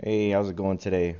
Hey, how's it going today?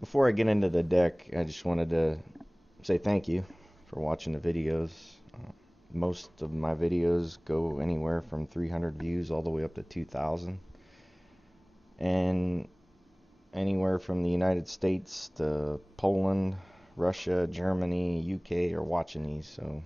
Before I get into the deck, I just wanted to say thank you for watching the videos. Uh, most of my videos go anywhere from 300 views all the way up to 2,000. And anywhere from the United States to Poland, Russia, Germany, UK are watching these. So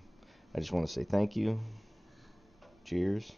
I just want to say thank you. Cheers.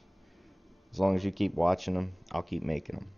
As long as you keep watching them, I'll keep making them.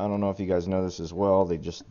I don't know if you guys know this as well. They just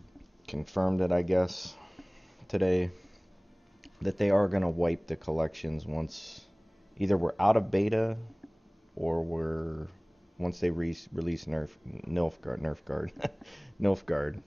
confirmed it, I guess, today that they are going to wipe the collections once either we're out of beta or we're once they re- release Nerf Nilfgaard Nerfguard Nilfgaard.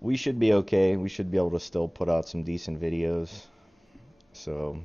We should be okay. We should be able to still put out some decent videos. So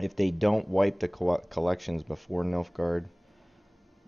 if they don't wipe the co- collections before Nilfgaard,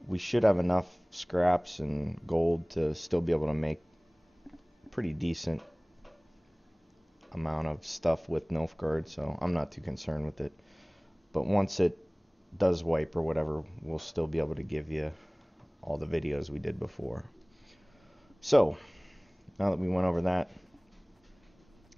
we should have enough scraps and gold to still be able to make pretty decent amount of stuff with Nilfgaard, so I'm not too concerned with it. But once it does wipe or whatever, we'll still be able to give you all the videos we did before. So, now that we went over that,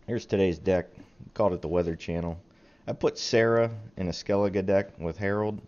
here's today's deck. We called it the Weather Channel. I put Sarah in a Skellige deck with Harald,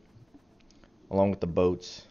along with the boats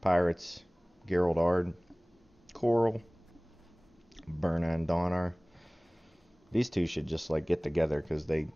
Pirates, Geralt Aard, Coral, Birna and Donar. These two should just like get together because they,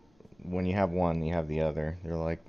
when you have one, you have the other. They're like,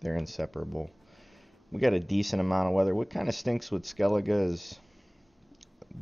they're inseparable. We got a decent amount of weather. What kind of stinks with Skellige is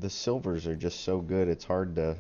the silvers are just so good. It's hard to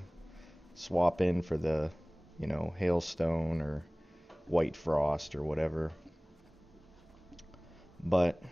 swap in for the, you know, hailstone or white frost or whatever. But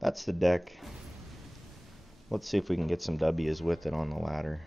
that's the deck. Let's see if we can get some W's with it on the ladder.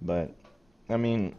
But I mean,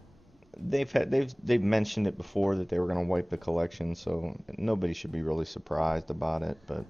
they've had they've they've mentioned it before that they were going to wipe the collection, so nobody should be really surprised about it, but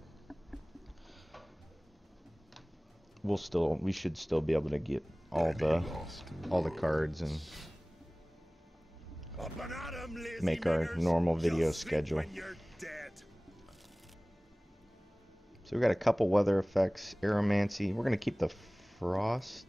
we'll still we should still be able to get all the all the cards and make our normal video schedule. So we got a couple weather effects, aeromancy. We're gonna keep the frost.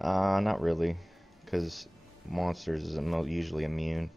Uh, not really, because monsters is usually immune.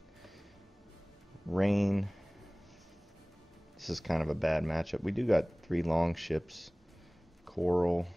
Rain. This is kind of a bad matchup. We do got three long ships coral.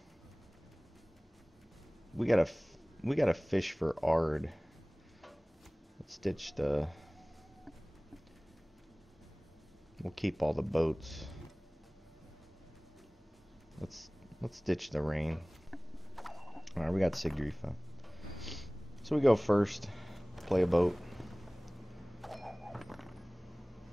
We got a we got a fish for Aard. Let's ditch the. We'll keep all the boats. Let's let's ditch the rain. All right, we got Sigdrifa. So we go first. Play a boat.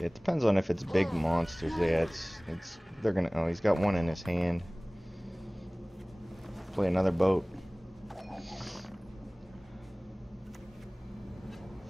It depends on if it's big monsters. Yeah, it's it's they're gonna. Oh, he's got one in his hand. Play another boat.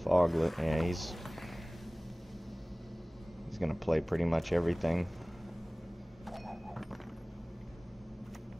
Foglet. Yeah, he's he's gonna play pretty much everything.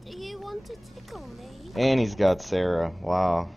Do you want to tickle me? And he's got Sarah. Wow.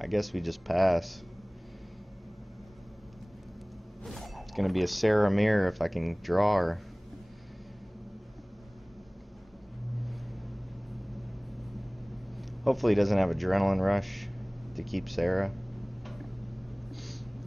I guess we just pass. It's gonna be a Sarah Mirror if I can draw her. Hopefully he doesn't have adrenaline rush to keep Sarah.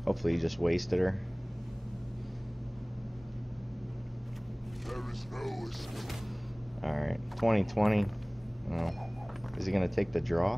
Hopefully he just wasted her. Alright, 2020. Oh. Is he gonna take the draw?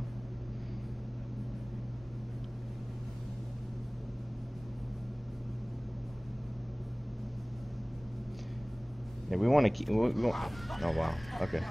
Yeah, we want to keep. We, we oh wow. Okay.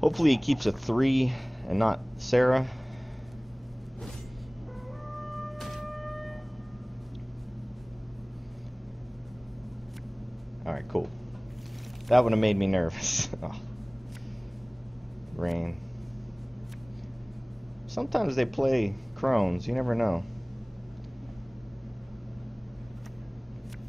Hopefully he keeps a three and not Sarah. All right, cool. That would have made me nervous. oh. Rain. Sometimes they play Crones, you never know.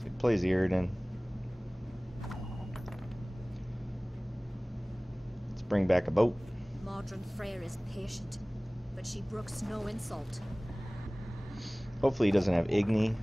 He plays Eredin. Bring back a boat. Is patient, but she brooks no insult. Hopefully he doesn't have Igni.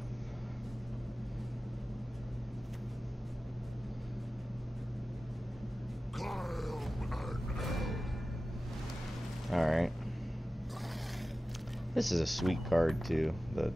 Alright. This is a sweet card too. The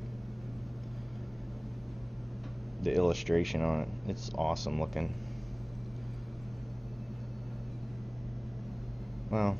the illustration on it. It's awesome looking. Well,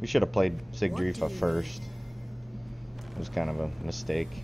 we should have played Sigdrifa first. It was kind of a mistake.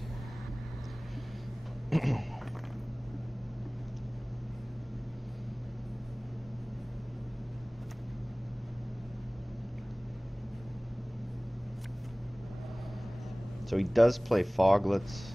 so he does play Foglets.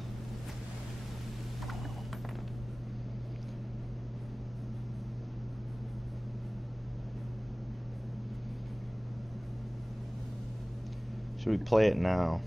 Should we play it now?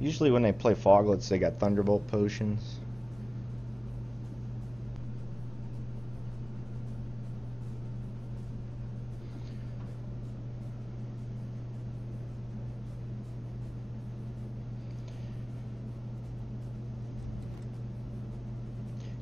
Usually when they play Foglets, they got Thunderbolt potions.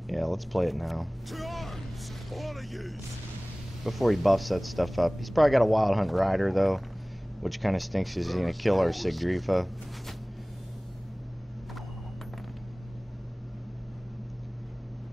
Yeah, let's play it now. To arms, all of yous. Before he buffs that stuff up. He's probably got a Wild Hunt Rider, though. Which kind of stinks because he's going to kill our Sigdrifa.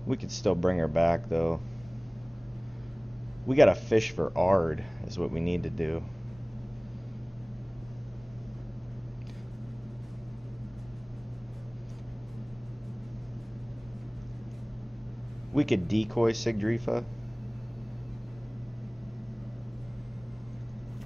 We could still bring her back, though. We got to fish for Aard, is what we need to do. We could decoy Sigdrifa.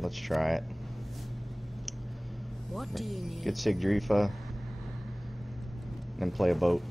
Let's try it. What do you need? Get Sigdrifa. Then play a boat.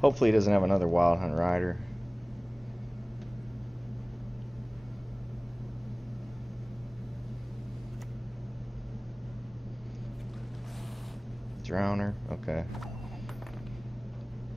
Hopefully he doesn't have another Wild Hunt Rider. Drowner, okay.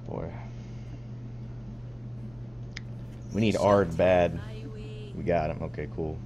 Boy. We need Aard bad. We got him, okay, cool.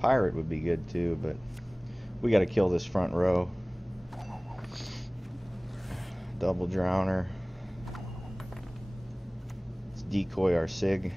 Pirate would be good too, but we gotta kill this front row. Double drowner. Let's decoy our Sig.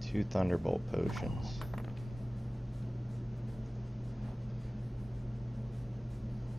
Two Thunderbolt potions.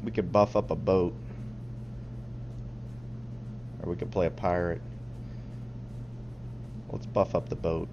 We could buff up a boat. Or we could play a pirate. Let's buff up the boat.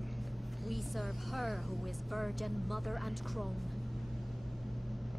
We serve her who is virgin, mother, and crone.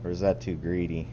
Or is that too greedy?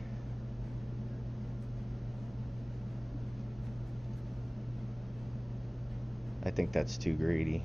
I think that's too greedy.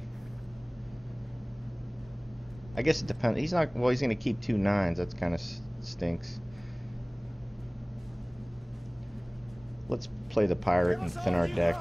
I guess it depends. He's not. Well, he's going to keep two nines. That's kind of stinks. Let's play the pirate and thin our deck.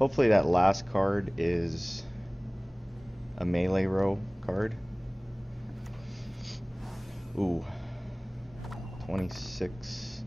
Hopefully that last card is a melee row card. Ooh. 26. Is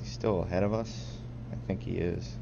he still ahead of us? I think he is.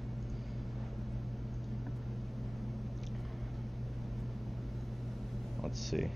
Let's see.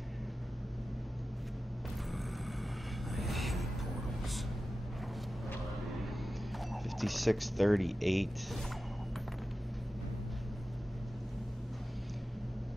Fifty-six thirty-eight.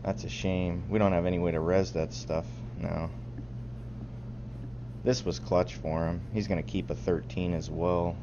That's a shame. We don't have any way to res that stuff now. This was clutch for him. He's going to keep a 13 as well.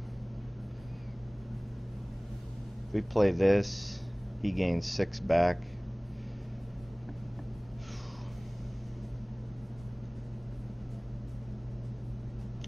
If we play this, he gains 6 back.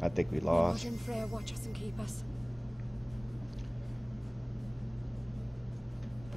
I think we lost. Modron Freyr watch us and keep us.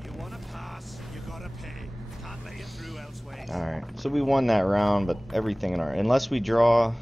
You wanna pass, you gotta pay. Can't let you through. Who else waits? Alright, so we won that round, but everything in our... Unless we draw...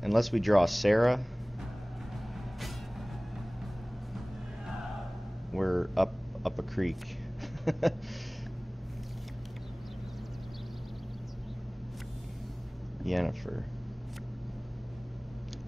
Unless we draw Sarah... We're up up a creek. Yennefer.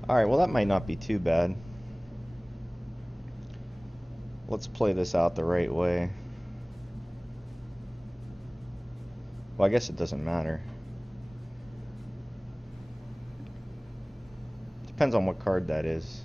Alright, well that might not be too bad. Let's play this out the right way. Well, I guess it doesn't matter. Depends on what card that is.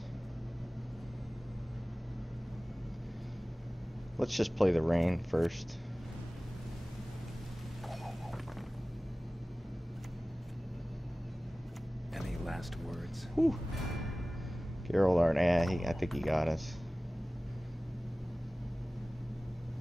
Let's just play the rain first. Any last words? Whew. Geralt eh, he, I think he got us.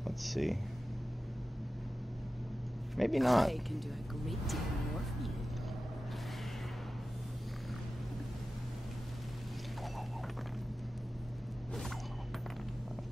Let's see. Maybe not. I can do a great deal more for you.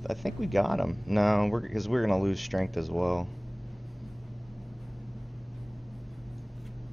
I think we got him. No, we're because we're gonna lose strength as well.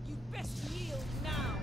You best yield now.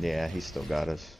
Yeah, he still got us.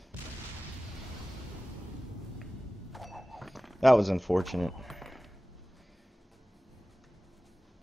That was unfortunate.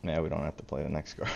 Yeah, we don't have to play the next card.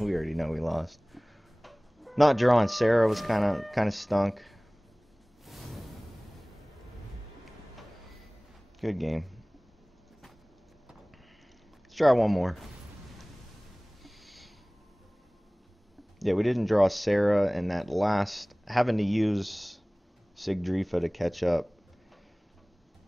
we already know we lost. Not drawing Sarah was kind of kind of stunk. Good game. Let's try one more. Yeah, we didn't draw Sarah, and that last having to use Sigdrifa to catch up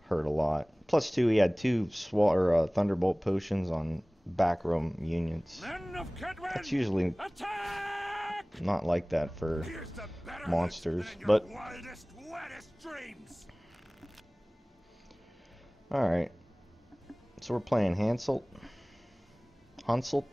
hurt a lot. Plus two, he had two or uh, Thunderbolt potions on backroom row unions. Men of Kaedwen, That's usually attack! not like that for Here's the better monsters, but- wildest, wettest dreams. All right. So we're playing Hansel. Henselt.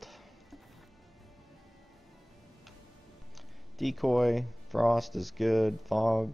Decoy. Frost is good. Fog.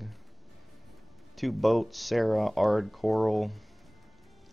Two boats. Sarah. Aard. Coral.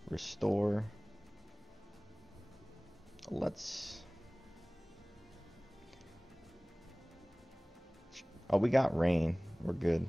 Restore. Let's. Oh, we got rain. We're good.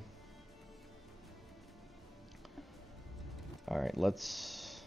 Alright, let's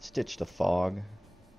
stitch the fog.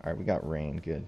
Alright, we got rain, good.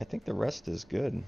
I think the rest is good.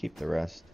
Keep the rest.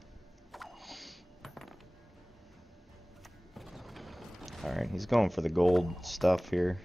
Alright, he's going for the gold stuff here.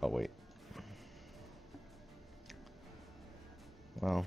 Oh, wait. Well,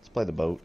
let's play the boat.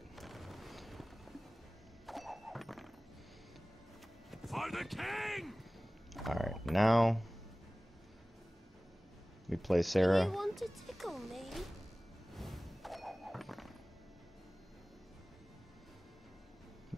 For the king! Alright, now we play Sarah.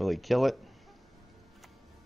Will he kill it?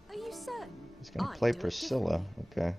Are you certain? He's gonna I'd play Priscilla. Okay.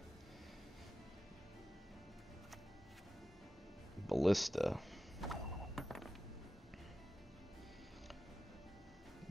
Ballista.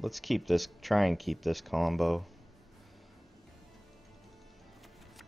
Let's keep this, try and keep this combo.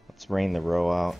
Let's rain the row out.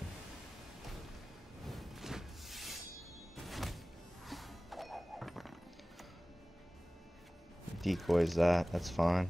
Decoys that, that's fine.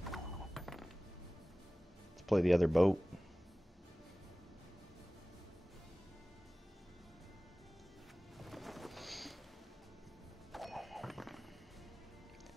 Let's play the other boat.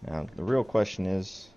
Now, the real question is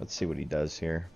Let's see what he does here.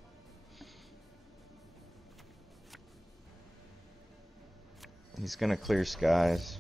He's gonna clear skies.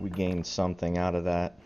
We gained something out of that.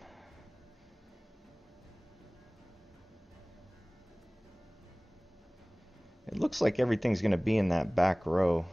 It looks like everything's gonna be in that back row.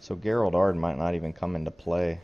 So Geralt Aard might not even come into play.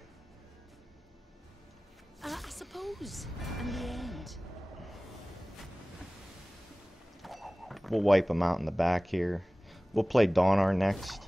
We'll wipe them out in the back here. We'll play Donar next.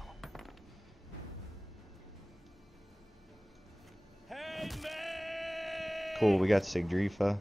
Cool, we got Sigdrifa.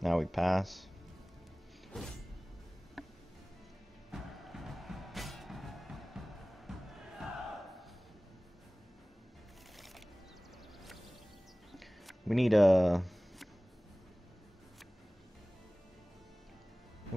Now we pass. We need a...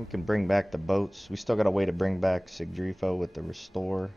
We can bring back the boats. We still got a way to bring back Sigdrifa with the restore.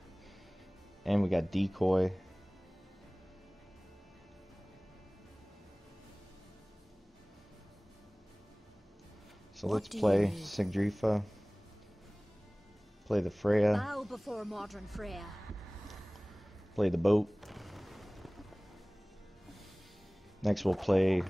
And we got decoy. So What let's play? Sigdrifa. Play the Freya. Bow before modern Freya. Play the boat. Next we'll play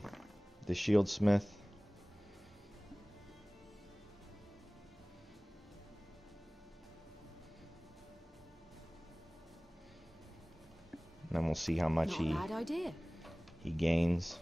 the Shieldsmith. And then we'll see how much Not he idea. he gains.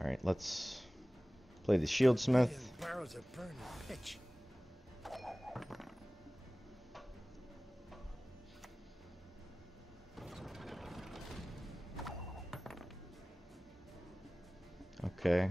Alright, let's play the Shieldsmith. Barrels of burning pitch. Okay.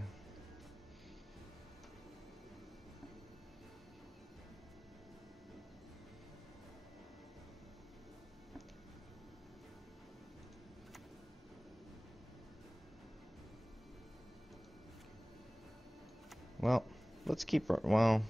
Well, let's keep her. Well,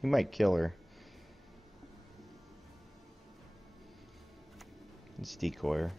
he might kill her. Let's decoy her.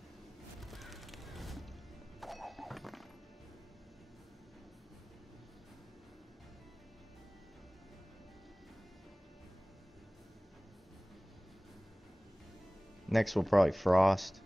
Next, we'll probably frost.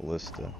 Ballista.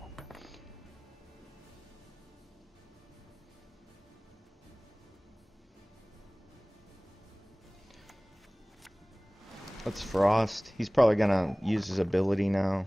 Let's frost. He's probably gonna use his ability now.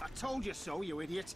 I told you so, you idiot.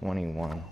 21.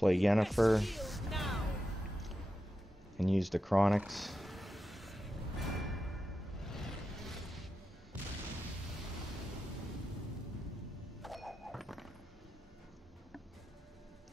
Play Yennefer and use the Chronics.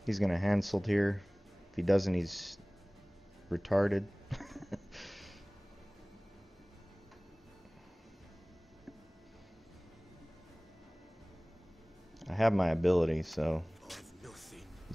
He's gonna Hansel here. If he doesn't, he's retarded. I have my ability, so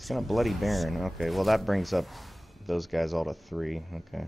Nothing. he's gonna bloody Baron. Okay, well that brings up those guys all to three. Okay.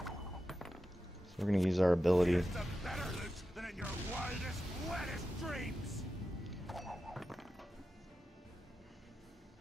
So we're gonna use our ability. Here's to better loot than in your wildest, wettest dreams.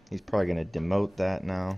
He's probably gonna demote that now.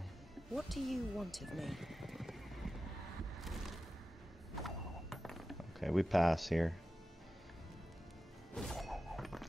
What do you want of me? Okay, we pass here.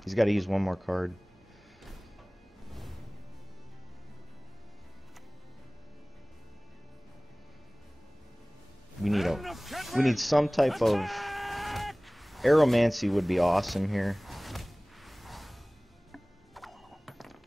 He's got to use one more card. We need a we need some type of aeromancy would be awesome here.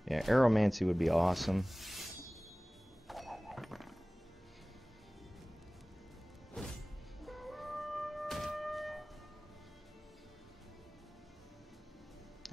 Yeah, aeromancy would be awesome.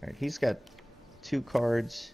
Alright, he's got two cards.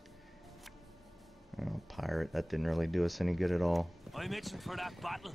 Oh, pirate. That didn't really do us any good at all. I'm itching for that battle.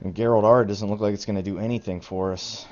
And Geralt R doesn't look like it's going to do anything for us.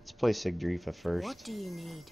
Let's play Sigdrifa first. What do you need?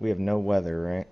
We have no weather, right?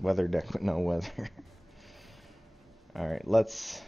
Weather deck with no weather. right, let's let's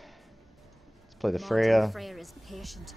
play the Marjorie Freya Freyr is patient,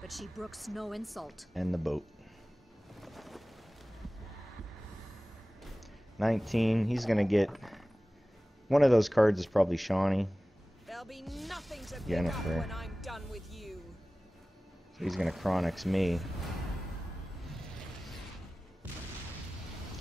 but she brooks no insult. and the boat. 19. He's gonna get one of those cards is probably Shani. There'll be nothing to pick Jennifer. up when I'm done with you. So he's gonna Chronix me.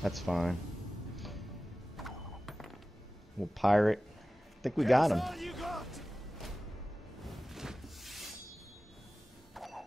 That's fine. We'll pirate. I think we got him.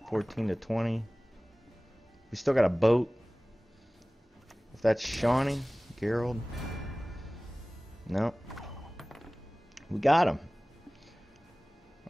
14 to 20. We still got a boat. If that's Shani, Geralt. No. We got him.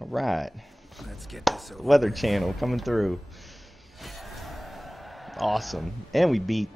All right. Let's get this over. Weather. Channel coming through. Awesome. And we beat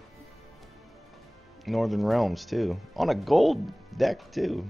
Northern Realms too. On a gold deck too.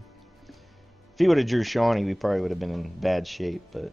If he would have drew Shani, we probably would have been in bad shape, but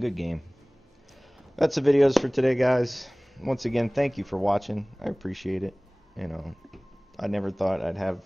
good game. That's the videos for today, guys. Once again, thank you for watching. I appreciate it. You know, I never thought I'd have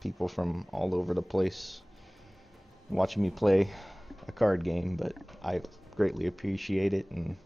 people from all over the place watching me play a card game, but I greatly appreciate it. And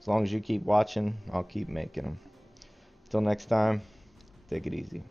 as long as you keep watching, I'll keep making them. Till next time, take it easy.